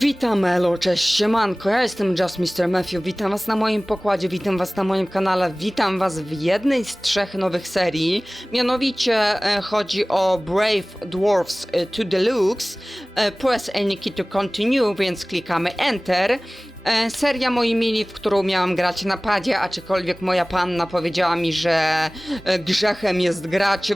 Witam Elo, cześć, siemanko, ja jestem Just Mr. Matthew, witam was na moim pokładzie, witam was na moim kanale, witam was w jednej z trzech nowych serii, mianowicie e, chodzi o Brave Dwarfs e, to Deluxe, e, press any key to continue, więc klikamy Enter, E, Seria moi mili, w którą miałam grać na padzie, aczkolwiek moja panna powiedziała mi, że e, grzechem jest grać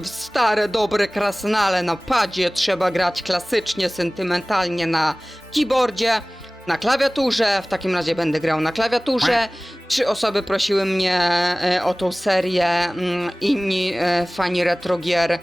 w stare, dobre krasnale na padzie. Trzeba grać klasycznie, sentymentalnie na keyboardzie, na klawiaturze. W takim razie będę grał na klawiaturze. Trzy osoby prosiły mnie e, o tą serię, mm, inni fani retro gier,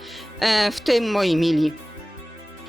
w tym moi mili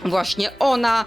właśnie ona.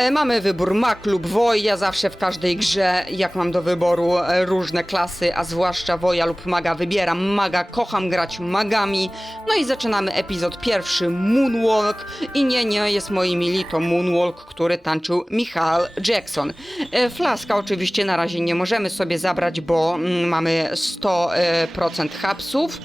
E, Mamy wybór mag lub woj. Ja zawsze w każdej grze, jak mam do wyboru e, różne klasy, a zwłaszcza woja lub maga, wybieram maga. Kocham grać magami. No i zaczynamy epizod pierwszy Moonwalk. I nie, nie jest moi mili, to Moonwalk, który tańczył Michael Jackson. E, Flaska oczywiście na razie nie możemy sobie zabrać, bo mm, mamy 100% hapsów.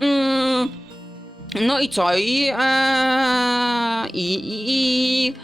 Mm, no i co? I, i, i, i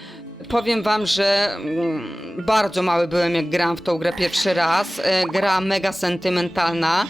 powiem wam, że mm, bardzo mały byłem jak grałam w tą grę pierwszy raz. E, gra mega sentymentalna.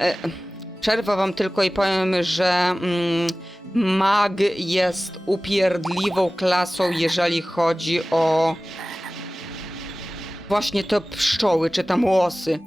E, przerwę wam tylko i powiem, że mm, mag jest upierdliwą klasą, jeżeli chodzi o właśnie te pszczoły czy tam łosy.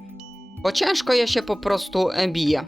Bo ciężko je się po prostu e, bije.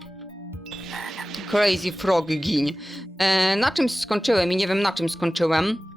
Crazy Frog giń. E, na czym skończyłem i nie wiem na czym skończyłem.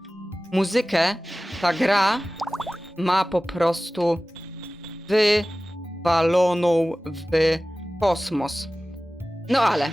Muzykę ta gra ma po prostu wywaloną w kosmos. No ale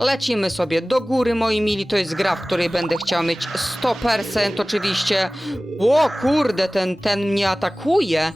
lecimy sobie do góry, moi mili. To jest gra, w której będę chciał mieć 100% oczywiście. O kurde, ten, ten mnie atakuje.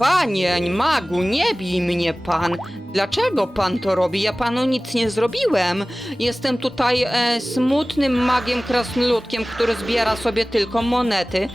Panie, magu, nie bij mnie pan. Dlaczego pan to robi? Ja panu nic nie zrobiłem. Jestem tutaj e, smutnym magiem krasnoludkiem, który zbiera sobie tylko monety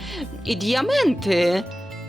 i diamenty.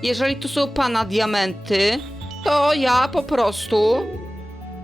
Jeżeli tu są pana diamenty, to ja po prostu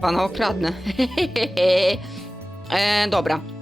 pana okradnę. e, dobra.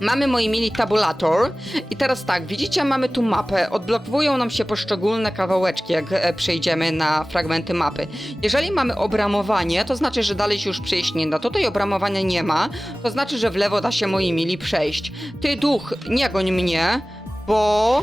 Mamy, moi mili, tabulator i teraz tak, widzicie, mamy tu mapę. Odblokowują nam się poszczególne kawałeczki, jak e, przejdziemy na fragmenty mapy. Jeżeli mamy obramowanie, to znaczy, że dalej się już przejść nie da. Tutaj obramowania nie ma, to znaczy, że w lewo da się, moi mili, przejść. Ty, duch, nie goń mnie, bo...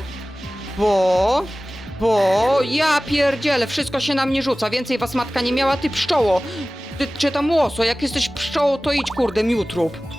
bo... bo... ja pierdzielę, wszystko się na mnie rzuca. Więcej was matka nie miała, ty pszczoło. Ty, czy tam łoso, jak jesteś pszczołą, to idź, kurde, miutrób.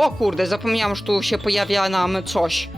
O kurde, zapomniałam, że tu się pojawia nam coś.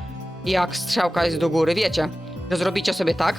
Jak strzałka jest do góry, wiecie, że zrobicie sobie tak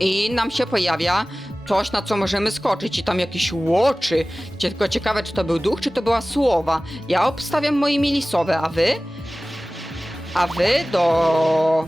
i nam się pojawia coś, na co możemy skoczyć i tam jakieś łoczy. Tylko ciekawe, czy to był duch, czy to była słowa. Ja obstawiam moimi lisowe, a wy? A wy do...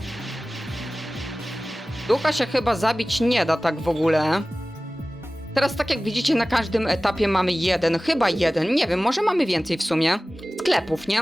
Ducha się chyba zabić nie da tak w ogóle. Teraz tak jak widzicie na każdym etapie mamy jeden, chyba jeden, nie wiem, może mamy więcej w sumie sklepów, nie?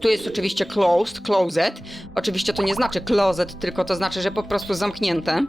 Tu jest oczywiście closed, closet. Oczywiście to nie znaczy closet, tylko to znaczy, że po prostu zamknięte.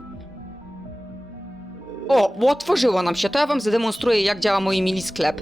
O, otworzyło nam się. To ja wam zademonstruję, jak działa mój mini sklep.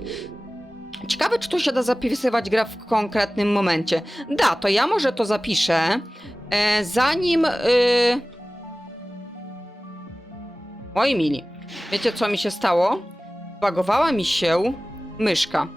Ciekawe, czy tu się da zapisywać gra w konkretnym momencie. Da, to ja może to zapiszę, e, zanim... E... Moi mili, wiecie co mi się stało? Bagowała mi się myszka.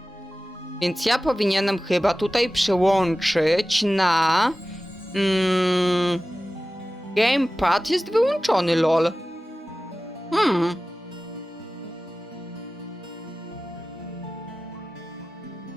Więc ja powinienem chyba tutaj przełączyć na. Mm, gamepad jest wyłączony, lol. Hmm.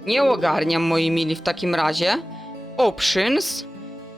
Nie ogarniam, moi mili, w takim razie. Options.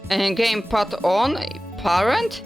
e, Gamepad on. Parent.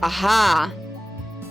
Aha.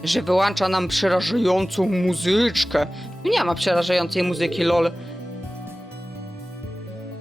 Że wyłącza nam przerażającą muzyczkę. Nie ma przerażającej muzyki, lol.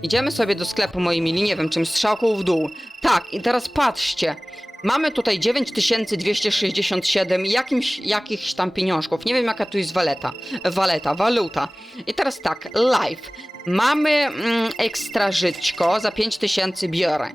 Idziemy sobie do sklepu, moi mili, nie wiem, czym strzałką w dół. Tak, i teraz patrzcie. Mamy tutaj 9267 jakimś, jakichś tam pieniążków. Nie wiem, jaka tu jest waleta. Waleta, waluta. I teraz tak, live. Mamy mm, ekstra żyćko, za 5000 biorę.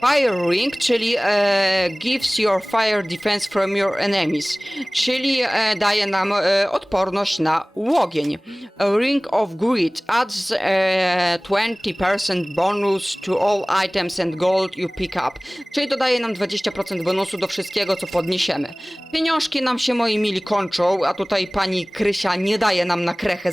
Fire Ring, czyli e, gives your fire defense from your enemies, czyli e, daje nam e, odporność na ogień. A Ring of Greed adds e, 20% bonus to all items and gold you pick up, czyli dodaje nam 20% bonusu do wszystkiego, co podniesiemy. Pieniążki nam się, moi mili, kończą, a tutaj pani Krysia nie daje nam na krechę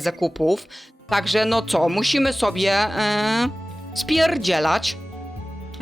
zakupów, także no co, musimy sobie e, spierdzielać.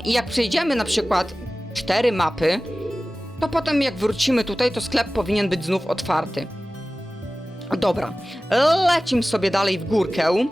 I jak przejdziemy na przykład cztery mapy, to potem jak wrócimy tutaj, to sklep powinien być znów otwarty. Dobra, lecimy sobie dalej w górkę.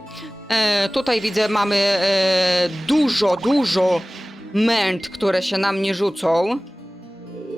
E, tutaj widzę, mamy e, dużo, dużo męt, które się na mnie rzucą.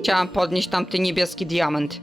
Chciałam podnieść tamty niebieski diament.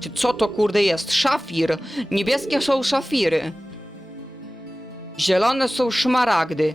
Czy co to kurde jest? Szafir. Niebieskie są szafiry. Zielone są szmaragdy.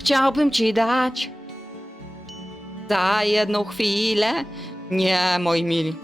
Chciałbym ci dać za jedną chwilę. Nie, moi mili.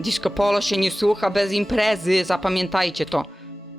Disco polo się nie słucha bez imprezy, zapamiętajcie to.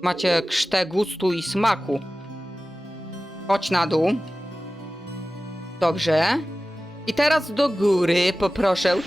Macie krztę gustu i smaku. Chodź na dół. Dobrze. I teraz do góry poproszę.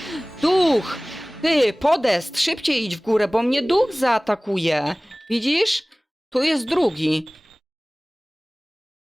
Duch! Ty, podest, szybciej idź w górę, bo mnie duch zaatakuje. Widzisz? Tu jest drugi.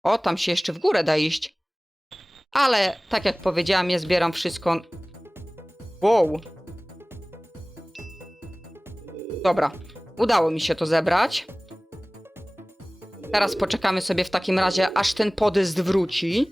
O, tam się jeszcze w górę da iść. Ale, tak jak powiedziałam, ja zbieram wszystko. Wow. Dobra, udało mi się to zebrać. Teraz poczekamy sobie w takim razie, aż ten podest wróci.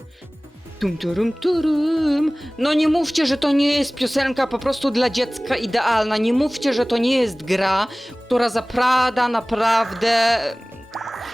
Tum, turum, turum. No nie mówcie, że to nie jest piosenka po prostu dla dziecka idealna. Nie mówcie, że to nie jest gra, która zaprada naprawdę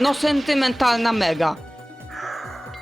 no sentymentalna mega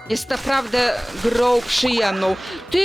jest naprawdę grą przyjemną. Ty,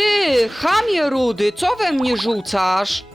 chamie rudy, co we mnie rzucasz?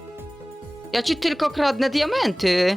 Ja ci tylko kradnę diamenty.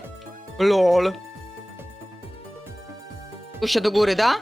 Lol. Tu się do góry da?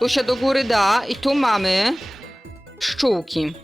Tu się do góry da i tu mamy pszczółki.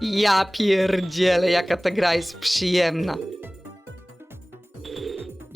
Ja pierdzielę, jaka ta gra jest przyjemna.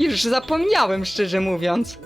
Już zapomniałem, szczerze mówiąc.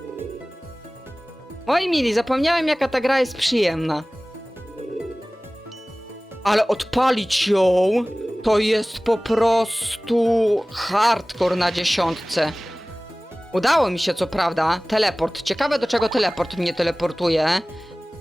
Moi mili, zapomniałem, jaka ta gra jest przyjemna. Ale odpalić ją to jest po prostu hardcore na dziesiątce. Udało mi się, co prawda, teleport. Ciekawe, do czego teleport mnie teleportuje.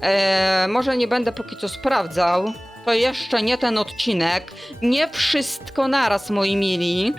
Eee, może nie będę póki co sprawdzał. To jeszcze nie ten odcinek. Nie wszystko naraz, moi mili.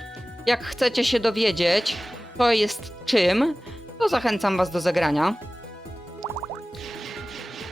Jak chcecie się dowiedzieć, to jest czym, to zachęcam was do zagrania.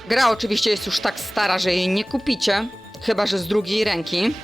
Gra oczywiście jest już tak stara, że jej nie kupicie, chyba że z drugiej ręki.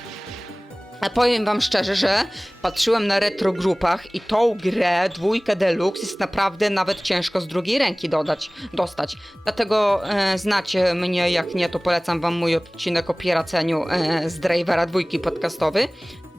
A powiem wam szczerze, że patrzyłem na retro grupach i tą grę, dwójkę deluxe, jest naprawdę nawet ciężko z drugiej ręki dodać, dostać. Dlatego e, znacie mnie, jak nie, to polecam wam mój odcinek o piraceniu e, z Drivera dwójki podcastowy.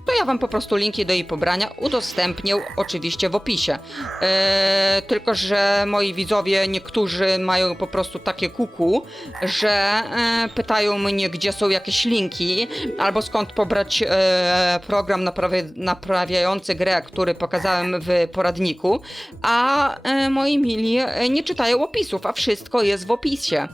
To ja wam po prostu linki do jej pobrania udostępnię oczywiście w opisie. E, tylko, że moi widzowie, niektórzy mają po prostu takie kuku, że e, pytają mnie, gdzie są jakieś linki, albo skąd pobrać e, program naprawia, naprawiający grę, który pokazałem w poradniku, a moi mili nie czytają opisów, a wszystko jest w opisie.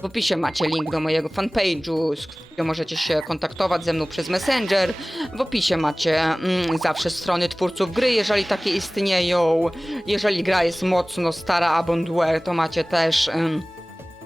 W opisie macie link do mojego fanpage'u, z gdzie możecie się kontaktować ze mną przez Messenger. W opisie macie mm, zawsze strony twórców gry, jeżeli takie istnieją. Jeżeli gra jest mocno stara, abandonware, to macie też ym,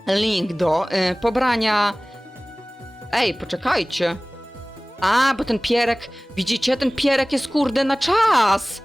link do y, pobrania. Ej, poczekajcie. A, bo ten pierek, widzicie, ten pierek jest kurde na czas.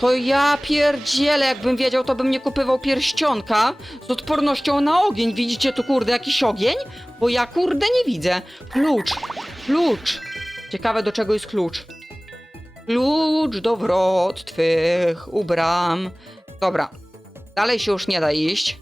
To ja pierdzielę, jakbym wiedział, to bym nie kupywał pierścionka z odpornością na ogień. Widzicie tu kurde jakiś ogień? Bo ja kurde nie widzę. Klucz, klucz. Ciekawe do czego jest klucz. Klucz do wrot twych ubram. Dobra, dalej się już nie da iść.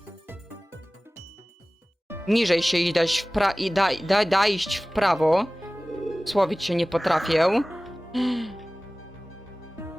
Niżej się dać w pra... i da, da, da iść w prawo. Słowić się nie potrafię.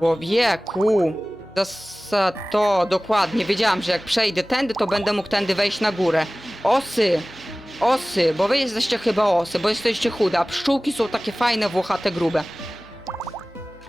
Człowieku! Zasa to, dokładnie. Wiedziałam, że jak przejdę tędy, to będę mógł tędy wejść na górę. Osy! Osy, bo wy jesteście chyba osy, bo jesteście chude, a pszczółki są takie fajne, włochate, grube.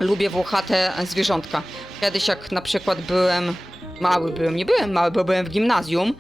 Lubię włochate zwierzątka. Kiedyś jak na przykład byłem... Mały byłem, nie byłem mały, bo byłem w gimnazjum,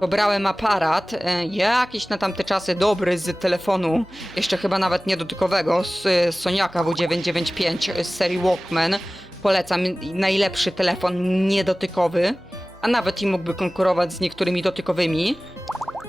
pobrałem aparat, e, jakiś na tamte czasy dobry z telefonu, jeszcze chyba nawet niedotykowego, z e, Soniaka W995 z serii Walkman. Polecam, najlepszy telefon niedotykowy, a nawet i mógłby konkurować z niektórymi dotykowymi.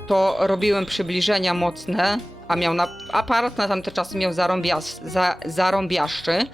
To robiłem przybliżenia mocne, a miał na, aparat na tamte czasy miał zarąbias, za, zarąbiaszczy,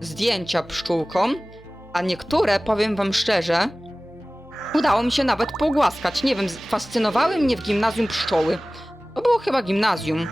zdjęcia pszczółką, a niektóre, powiem wam szczerze, Udało mi się nawet pogłaskać. Nie wiem, fascynowały mnie w gimnazjum pszczoły. To było chyba gimnazjum.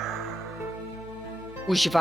Kuźwa.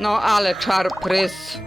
No ale czar prys.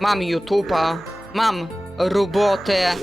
Mam YouTube'a, mam robotę.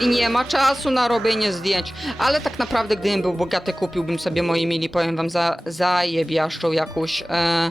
I nie ma czasu na robienie zdjęć. Ale tak naprawdę, gdybym był bogaty, kupiłbym sobie moi mili, powiem wam, za, zajebiaszczą jakąś. E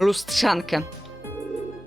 lustrzankę.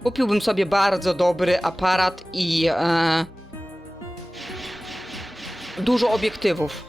Kupiłbym sobie bardzo dobry aparat i e, dużo obiektywów.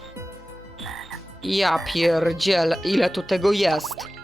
Ja pierdziel, ile tu tego jest.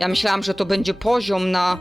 Ja myślałam, że to będzie poziom na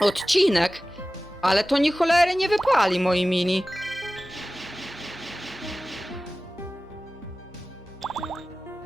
odcinek, ale to ni cholery nie wypali, moi mili.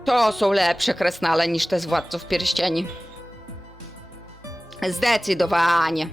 To są lepsze kresnale niż te z Władców Pierścieni. Zdecydowanie.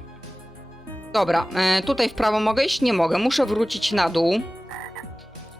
Dobra, e, tutaj w prawo mogę iść? Nie mogę. Muszę wrócić na dół.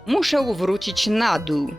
Muszę wrócić na dół.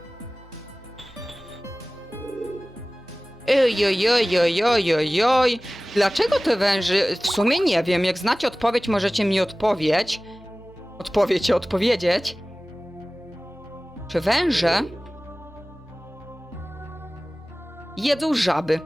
Oj, oj, oj, oj, oj, oj, oj. Dlaczego te węży? W sumie nie wiem. Jak znacie odpowiedź, możecie mi odpowiedzieć. Odpowiedź, odpowiedzieć. Czy węże jedzą żaby?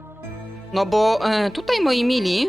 No bo e, tutaj, moi mili,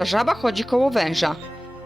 żaba chodzi koło węża.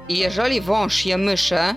I jeżeli wąż je myszę,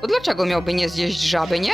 to dlaczego miałby nie zjeść żaby, nie?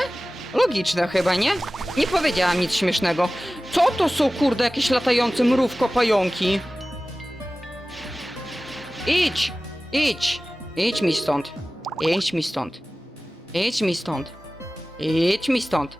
Logiczne chyba, nie? Nie powiedziałam nic śmiesznego. Co to są, kurde, jakieś latające mrówko pająki? Idź! Idź! Idź mi stąd. Idź mi stąd. Idź mi stąd. Idź mi stąd.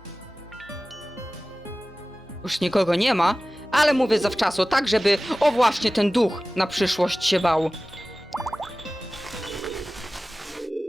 Już nikogo nie ma, ale mówię zawczasu, tak żeby, o właśnie, ten duch na przyszłość się bał.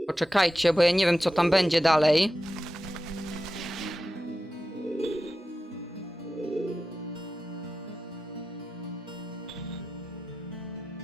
Poczekajcie, bo ja nie wiem, co tam będzie dalej.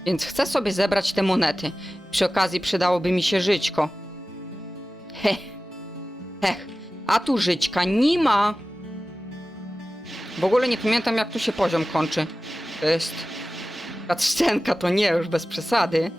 Więc chcę sobie zebrać te monety. Przy okazji przydałoby mi się żyćko. Heh. Heh. A tu żyćka nie ma. W ogóle nie pamiętam, jak tu się poziom kończy. To jest... Cutscenka to nie, już bez przesady.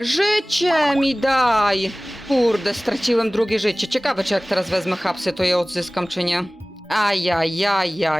Życie mi daj! Kurde, straciłem drugie życie. Ciekawe, czy jak teraz wezmę hapsy, to je odzyskam, czy nie. Ajajajajaj.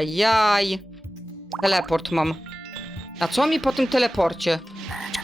Teleport mam. A co mi po tym teleporcie?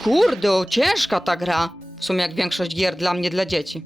Kurde, o, ciężka ta gra. W sumie jak większość gier dla mnie, dla dzieci.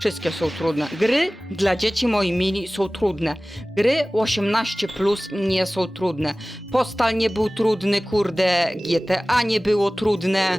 Wszystkie są trudne. Gry dla dzieci, moi są trudne. Gry 18 plus nie są trudne. Postal nie był trudny, kurde. GTA nie było trudne.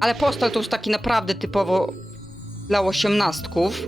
Ale Postal to już taki naprawdę typowo dla osiemnastków.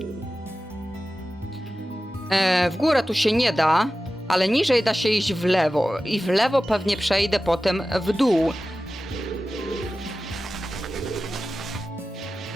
E, w górę tu się nie da, ale niżej da się iść w lewo. I w lewo pewnie przejdę potem w dół.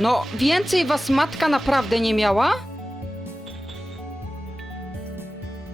No, więcej was matka naprawdę nie miała?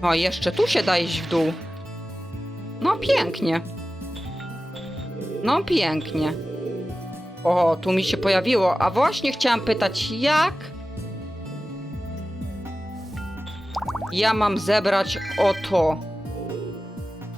O, jeszcze tu się da iść w dół. No, pięknie. No, pięknie. O, tu mi się pojawiło. A właśnie chciałam pytać, jak... Ja mam zebrać o to.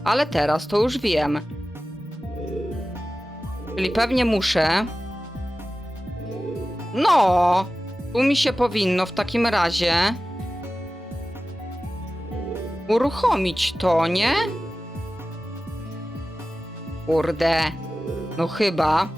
Ale teraz to już wiem. Czyli pewnie muszę... No, tu mi się powinno w takim razie uruchomić to, nie? Kurde, no chyba,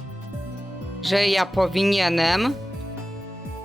że ja powinienem.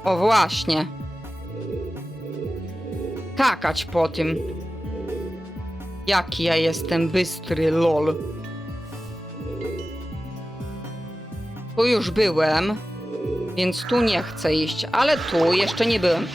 O właśnie. Kakać po tym. Jaki ja jestem bystry, lol. Tu już byłem. Więc tu nie chcę iść, ale tu jeszcze nie byłem.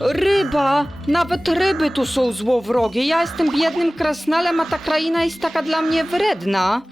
Ryba! Nawet ryby tu są złowrogie. Ja jestem biednym krasnalem, a ta kraina jest taka dla mnie wredna.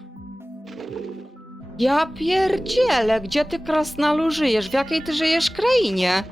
Ja pierdzielę, gdzie ty krasnalu żyjesz? W jakiej ty żyjesz krainie?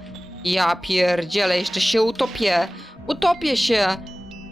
Ja pierdzielę, jeszcze się utopię. Utopię się.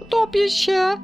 Utopię się.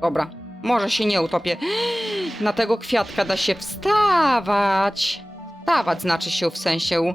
Dobra, może się nie utopię. Na tego kwiatka da się wstawać. Wstawać znaczy się w sensie.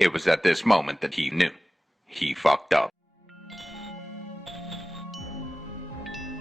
It was at this moment that he knew. He fucked up.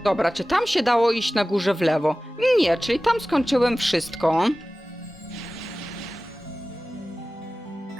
Dobra, czy tam się dało iść na górze w lewo? Nie, czyli tam skończyłem wszystko.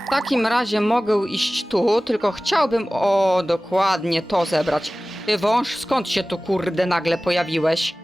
W takim razie mogę iść tu, tylko chciałbym o dokładnie to zebrać. Ty wąż, skąd się tu kurde nagle pojawiłeś?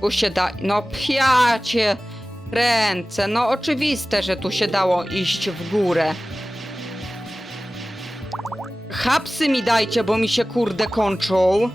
Tu się da... No piacie ręce. No oczywiste, że tu się dało iść w górę. Hapsy mi dajcie, bo mi się kurde kończą.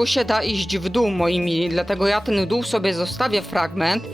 Tu się da iść w dół, moi mili, dlatego ja ten dół sobie zostawię fragment,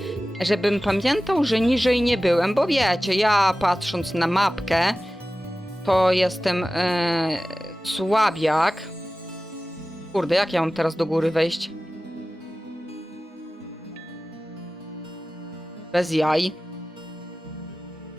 żebym pamiętał, że niżej nie byłem, bo wiecie, ja patrząc na mapkę, to jestem e, słabiak. Kurde, jak ja mam teraz do góry wejść? Bez jaj.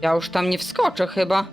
Ja już tam nie wskoczę chyba.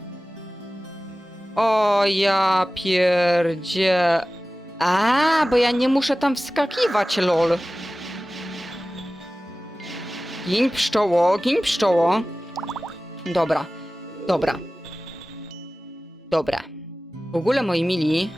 O ja pierdzie. A, bo ja nie muszę tam wskakiwać, lol. Gin pszczoło, gin pszczoło. Dobra, dobra. Dobra. W ogóle, moi mili,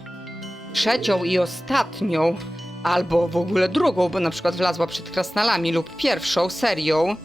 trzecią i ostatnią, albo w ogóle drugą, bo na przykład wlazła przed krasnalami, lub pierwszą serią,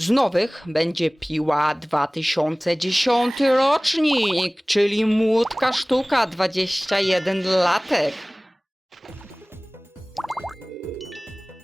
z nowych będzie Piła 2010 rocznik, czyli młódka sztuka 21 latek.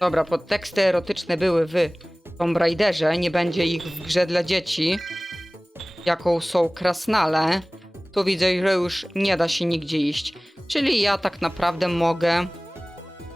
Dobra, podteksty erotyczne były w Tomb Raiderze, nie będzie ich w grze dla dzieci, jaką są krasnale. Tu widzę, że już nie da się nigdzie iść. Czyli ja tak naprawdę mogę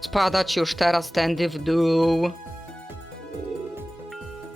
spadać już teraz tędy w dół.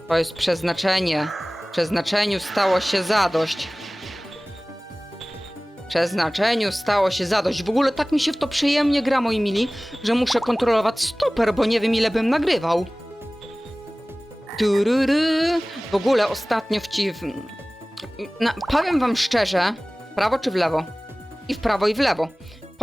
To jest przeznaczenie. Przeznaczeniu stało się zadość. Przeznaczeniu stało się zadość. W ogóle tak mi się w to przyjemnie gra, moi mili, że muszę kontrolować stoper, bo nie wiem ile bym nagrywał. Turury. W ogóle ostatnio w ci... w- Na, powiem wam szczerze, w prawo czy w lewo? I w prawo i w lewo.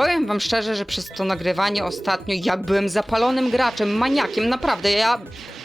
Powiem wam szczerze, że przez to nagrywanie ostatnio ja byłem zapalonym graczem, maniakiem, naprawdę. Ja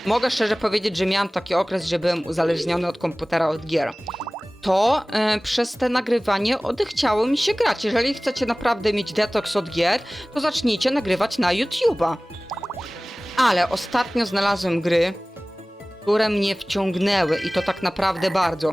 mogę szczerze powiedzieć, że miałam taki okres, że byłem uzależniony od komputera, od gier. To e, przez te nagrywanie odechciało mi się grać. Jeżeli chcecie naprawdę mieć detoks od gier, to zacznijcie nagrywać na YouTube'a. Ale ostatnio znalazłem gry, które mnie wciągnęły i to tak naprawdę bardzo.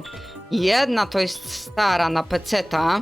Jedna to jest stara na peceta,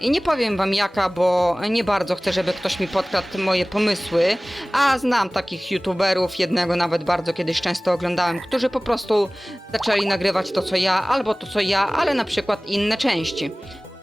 I nie powiem wam jaka, bo nie bardzo chcę, żeby ktoś mi podkradł moje pomysły, a znam takich youtuberów, jednego nawet bardzo kiedyś często oglądałem, którzy po prostu zaczęli nagrywać to co ja, albo to co ja, ale na przykład inne części.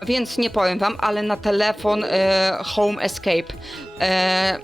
Więc nie powiem wam, ale na telefon e, Home Escape. E,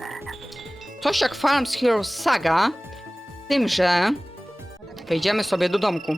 coś jak Farms Heroes Saga, tym, że wejdziemy sobie do domku.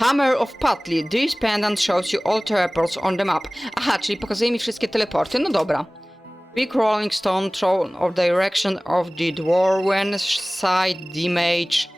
Hammer of Putley. This pendant shows you all teleports on the map. Aha, czyli pokazuje mi wszystkie teleporty. No dobra. Big rolling stone thrown of direction of the dwarven side the mage.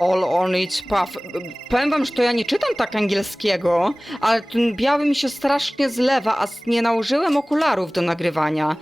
All on its path. Powiem wam, że to ja nie czytam tak angielskiego, ale ten biały mi się strasznie zlewa, a nie nałożyłem okularów do nagrywania.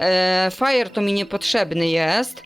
E, fire to mi niepotrzebny jest.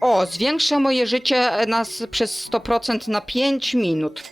O, zwiększa moje życie nas przez 100% na 5 minut.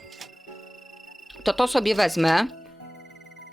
To to sobie wezmę.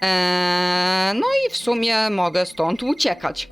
Eee, no i w sumie mogę stąd uciekać.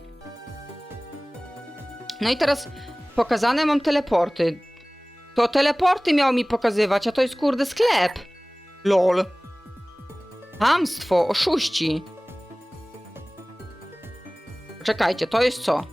No i teraz pokazane mam teleporty. To teleporty miał mi pokazywać, a to jest kurde sklep. Lol. Hamstwo, oszuści. Czekajcie, to jest co?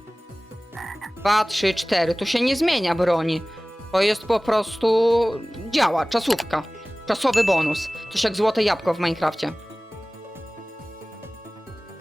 2, 3, 4. Tu się nie zmienia broni. To jest po prostu. działa, czasówka. Czasowy bonus. Coś jak złote jabłko w Minecrafcie.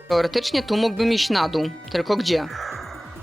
Teoretycznie tu mógłbym iść na dół. Tylko gdzie?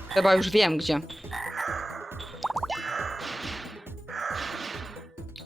Chyba już wiem gdzie.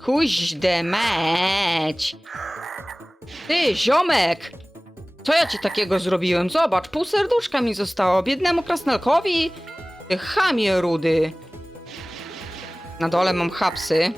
Kuźde meć! Ty, ziomek! Co ja ci takiego zrobiłem? Zobacz, pół serduszka mi zostało. Biednemu krasnalkowi? Ty chamie rudy. Na dole mam hapsy.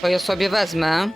To je sobie wezmę.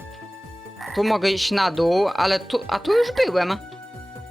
Tu mogę iść na dół, ale tu... A tu już byłem.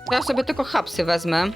To ja sobie tylko hapsy wezmę.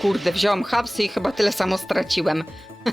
Kurde, wziąłem hapsy i chyba tyle samo straciłem.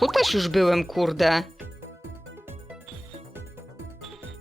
tu też już byłem, kurde.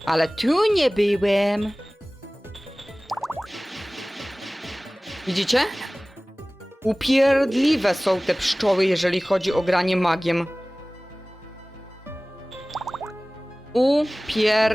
Ale tu nie byłem. Widzicie? Upierdliwe są te pszczoły, jeżeli chodzi o granie magiem. Upierdliwe.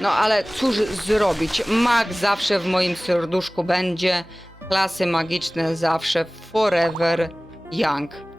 No ale cóż zrobić? Mag zawsze w moim serduszku będzie. Klasy magiczne zawsze forever young.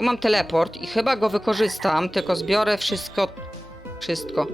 Mam teleport i chyba go wykorzystam, tylko zbiorę wszystko. Wszystko.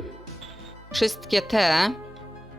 Wszystkie te.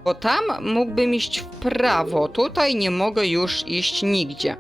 Bo tam mógłbym iść w prawo. Tutaj nie mogę już iść nigdzie.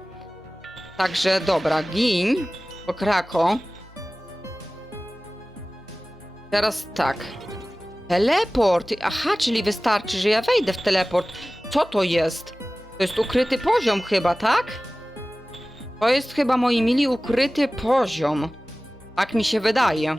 Także dobra, gin. Pokrako. Teraz tak. Teleport! Aha, czyli wystarczy, że ja wejdę w teleport. Co to jest? To jest ukryty poziom chyba, tak? To jest chyba, moi mili, ukryty poziom. Tak mi się wydaje.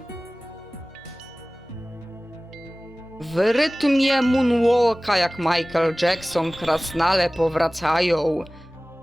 W rytmie moonwalka, jak Michael Jackson, krasnale powracają.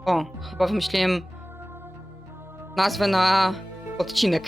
O, chyba wymyśliłem nazwę na odcinek.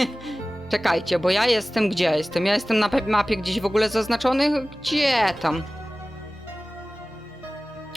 Czekajcie, bo ja jestem gdzie jestem? Ja jestem na mapie gdzieś w ogóle zaznaczony? Gdzie tam?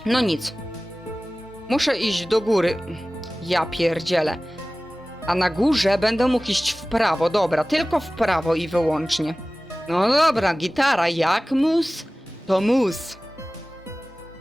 No nic. Muszę iść do góry. Ja pierdzielę. A na górze będę mógł iść w prawo. Dobra, tylko w prawo i wyłącznie. No dobra, gitara jak mus, to mus.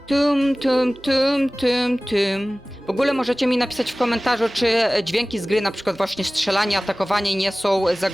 Tum, tum, tum, tum, tum. W ogóle możecie mi napisać w komentarzu, czy dźwięki z gry, na przykład właśnie strzelanie, atakowanie nie są za,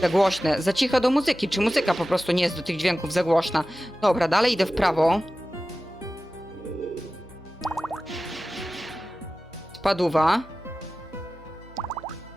za głośne. Za cicho do muzyki, czy muzyka po prostu nie jest do tych dźwięków za głośna. Dobra, dalej idę w prawo.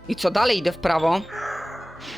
I co, dalej idę w prawo?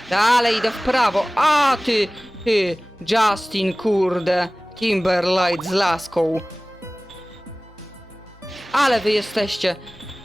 Dalej idę w prawo. A ty, ty, Justin, kurde. Timberlight z laską. Ale wy jesteście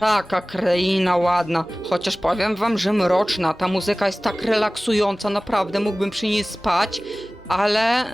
taka kraina ładna. Chociaż powiem wam, że mroczna. Ta muzyka jest tak relaksująca, naprawdę mógłbym przy niej spać. Ale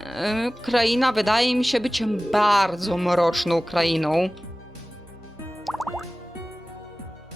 y, kraina wydaje mi się być bardzo mroczną krainą.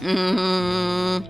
Mm.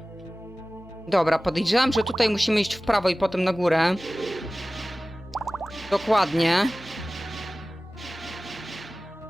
Dobra, podejrzewam, że tutaj musimy iść w prawo i potem na górę. Dokładnie.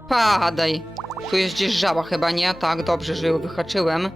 Padaj. Tu jest gdzieś żaba chyba, nie? Tak, dobrze, że ją wyhaczyłem.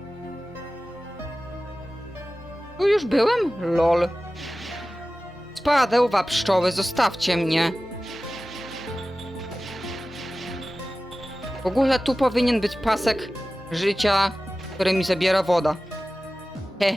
Tu już byłem? Lol. Spadełwa pszczoły, zostawcie mnie. W ogóle tu powinien być pasek życia, który mi zabiera woda. He.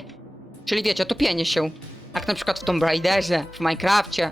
Czyli wiecie, topienie się. Jak na przykład w Tomb Raiderze, w Minecrafcie.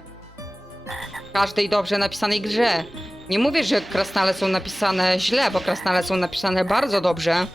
W każdej dobrze napisanej grze. Nie mówię, że krasnale są napisane źle, bo krasnale są napisane bardzo dobrze.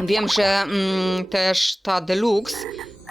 Wiem, że mm, też ta deluxe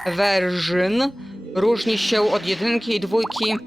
version różni się od jedynki i dwójki.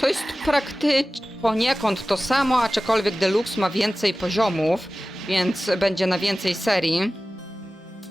To jest praktycznie poniekąd to samo, aczkolwiek deluxe ma więcej poziomów, więc będzie na więcej serii.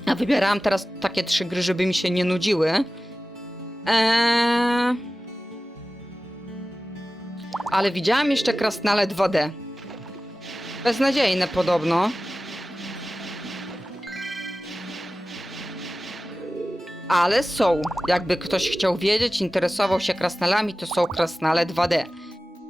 Ja wybierałam teraz takie trzy gry, żeby mi się nie nudziły. Eee... Ale widziałam jeszcze Krasnale 2D. Beznadziejne podobno. Ale są. Jakby ktoś chciał wiedzieć, interesował się krasnalami, to są krasnale 2D.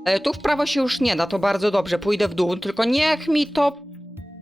E, tu w prawo się już nie da, to bardzo dobrze. Pójdę w dół, tylko niech mi to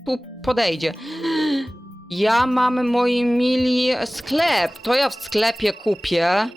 tu podejdzie. Ja mam, moi mili, sklep. To ja w sklepie kupię.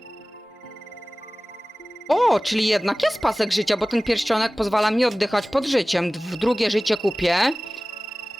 O, czyli jednak jest pasek życia, bo ten pierścionek pozwala mi oddychać pod życiem. W drugie życie kupię.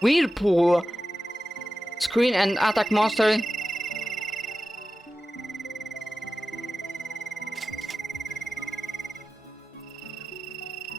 Whirlpool. Screen and Attack Monster.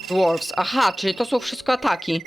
Dwarfs. Aha, czyli to są wszystko ataki.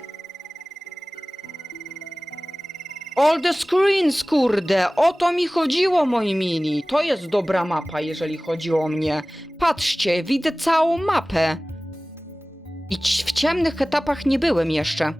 All the screens, kurde! O to mi chodziło, moi mili. To jest dobra mapa, jeżeli chodzi o mnie. Patrzcie, widzę całą mapę. I w ciemnych etapach nie byłem jeszcze.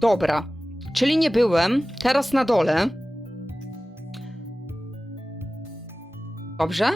Dobra, czyli nie byłem. Teraz na dole. Dobrze?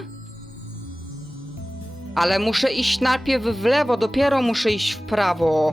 Ale muszę iść najpierw w lewo, dopiero muszę iść w prawo.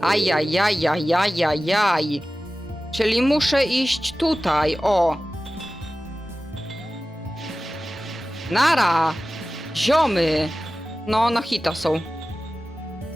Ajajajajajajaj. Czyli muszę iść tutaj, o. Nara! Ziomy! No, na hita są.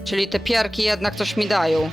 Czyli te pierki jednak coś mi dają.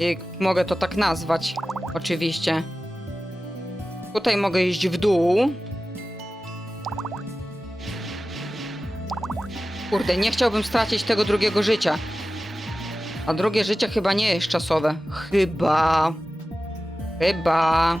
I mogę to tak nazwać. Oczywiście. Tutaj mogę iść w dół. Kurde, nie chciałbym stracić tego drugiego życia. A drugie życie chyba nie jest czasowe. Chyba. Chyba.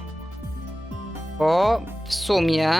Bo w sumie.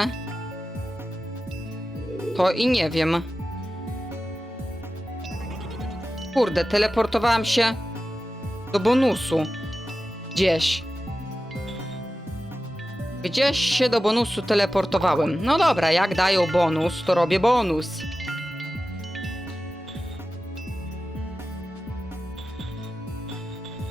To i nie wiem. Kurde, teleportowałam się do bonusu. Gdzieś. Gdzieś się do bonusu teleportowałem. No dobra, jak dają bonus, to robię bonus.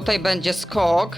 Tutaj będzie skok.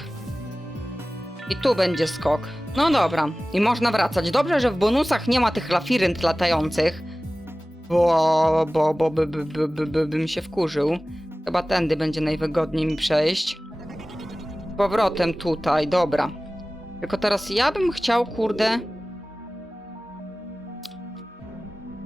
I tu będzie skok. No dobra, i można wracać. Dobrze, że w bonusach nie ma tych lafirynt latających. Bo, bo, bo by, by, by, by, by, bym się wkurzył. Chyba tędy będzie najwygodniej mi przejść. Powrotem tutaj, dobra. Tylko teraz ja bym chciał, kurde.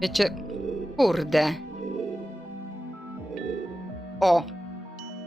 Wiecie, kurde. O,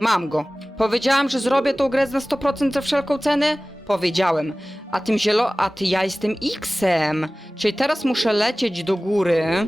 mam go. Powiedziałam, że zrobię tą grę za 100% za wszelką cenę? Powiedziałem. A tym zielo... A ty, ja jestem X-em. Czyli teraz muszę lecieć do góry.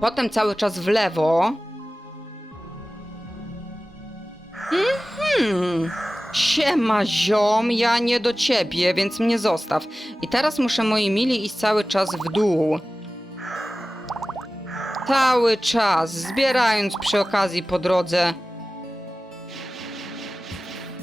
Potem cały czas w lewo. Mhm. Siema ziom, ja nie do ciebie, więc mnie zostaw. I teraz muszę, moi mili, iść cały czas w dół. Cały czas, zbierając przy okazji po drodze.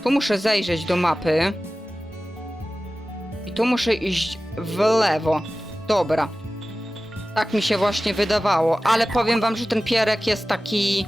Tu muszę zajrzeć do mapy. I tu muszę iść w lewo. Dobra. Tak mi się właśnie wydawało, ale powiem wam, że ten pierek jest taki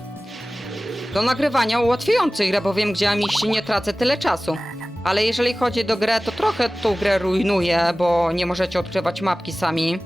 do nagrywania ułatwiający grę, bo wiem gdzie mam iść i nie tracę tyle czasu. Ale jeżeli chodzi do grę, to trochę tą grę rujnuje, bo nie możecie odkrywać mapki sami.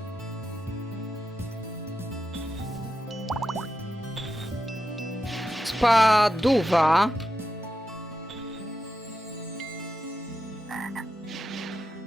Spaduwa.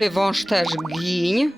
Ty wąż też giń.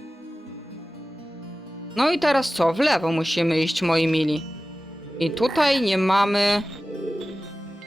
No i teraz co? W lewo musimy iść, moi mili. I tutaj nie mamy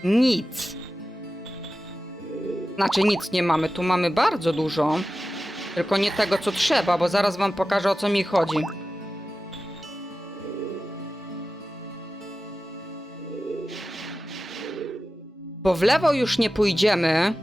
nic. Znaczy nic nie mamy, tu mamy bardzo dużo. Tylko nie tego, co trzeba, bo zaraz wam pokażę, o co mi chodzi. Bo w lewo już nie pójdziemy,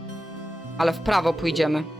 ale w prawo pójdziemy.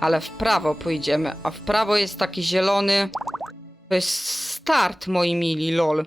Ale w prawo pójdziemy, a w prawo jest taki zielony. To jest start, moi mili, lol.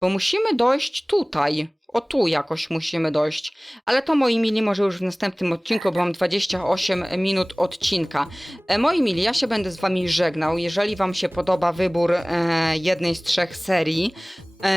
Bo musimy dojść tutaj. O tu jakoś musimy dojść. Ale to, moi mili, może już w następnym odcinku, bo mam 28 minut odcinka. E, moi mili, ja się będę z wami żegnał. Jeżeli wam się podoba wybór e, jednej z trzech serii,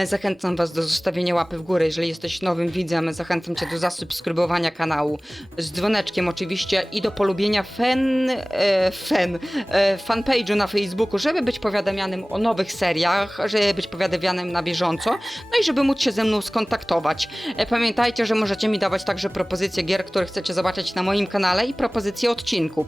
zachęcam was do zostawienia łapy w górę. Jeżeli jesteś nowym widzem, zachęcam cię do zasubskrybowania kanału z dzwoneczkiem oczywiście i do polubienia fan, e, fan, e, fanpage'u na Facebooku, żeby być powiadamianym o nowych seriach, żeby być powiadamianym na bieżąco, no i żeby móc się ze mną skontaktować. E, pamiętajcie, że możecie mi dawać także propozycje gier, które chcecie zobaczyć na moim kanale i propozycje odcinków.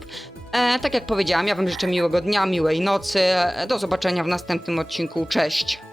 E, tak jak powiedziałam, ja wam życzę miłego dnia, miłej nocy. E, do zobaczenia w następnym odcinku. Cześć!